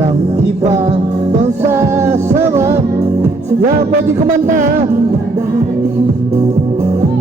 Walang iba pang sasama Yan, pwede kumanta.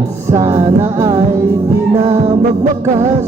Sana ay di na magwakas.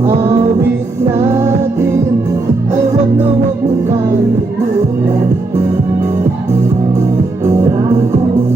Awit natin ay wag na wag mong kalimutan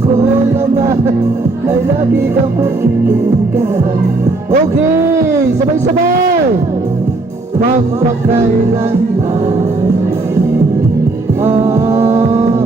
Ko naman ay lagi kang pakikinggan Okay, sabay-sabay Magpakailanman Ah,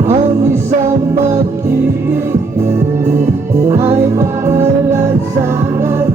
ang isang pag-ibig ay paralan sa akin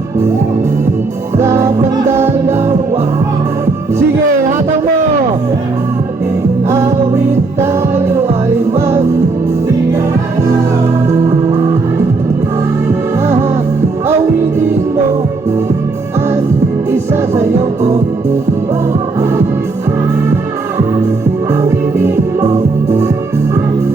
way you go.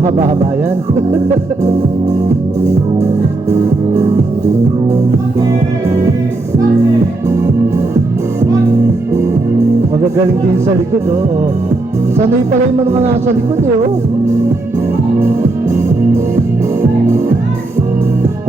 Mahaba-haba yan Magagaling din sa likod, oh. oh. Sanay pala yung mga nasa likod, eh, oh.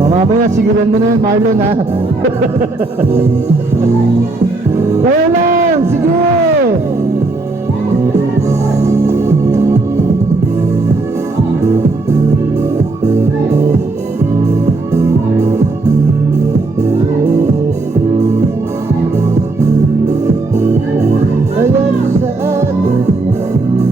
Oh, mamaya, sigilan mo na yan, Marlon, ha? Kaya lang,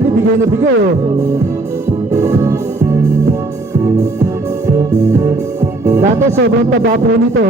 Ellie, bigay na bigay, oh. Dati, sobrang taba po nito.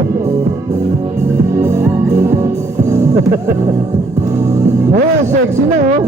Ngayon, sexy na, oh.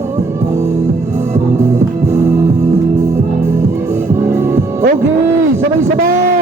Okay, sabay-sabay!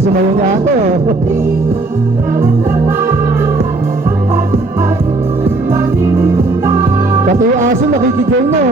Sumayaw niya ako Pati yung aso nakikigay na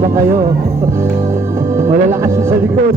Mapapalabang kayo? Malalakas yung sa likod.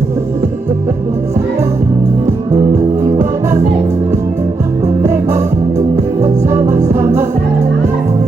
Sama-sama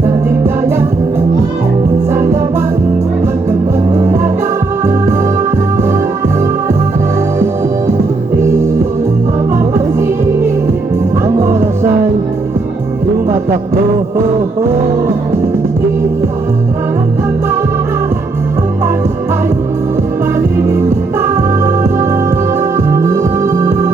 sa ligaya,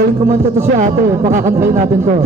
Magaling kumanta to si ate. Pakakantayin natin to.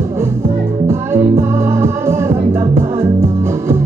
ay mararamdaman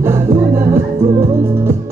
Lalo na kung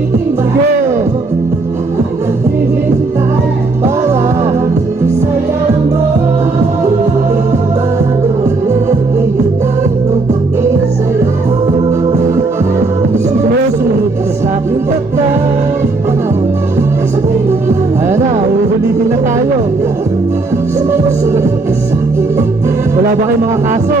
Kayong mga kaso?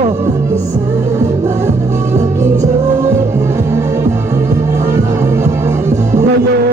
Ngayon.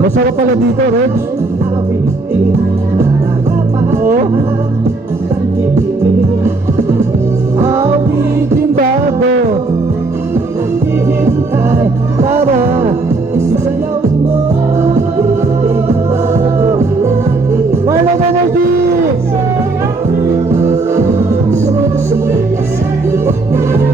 Masarap pala dito, Reg.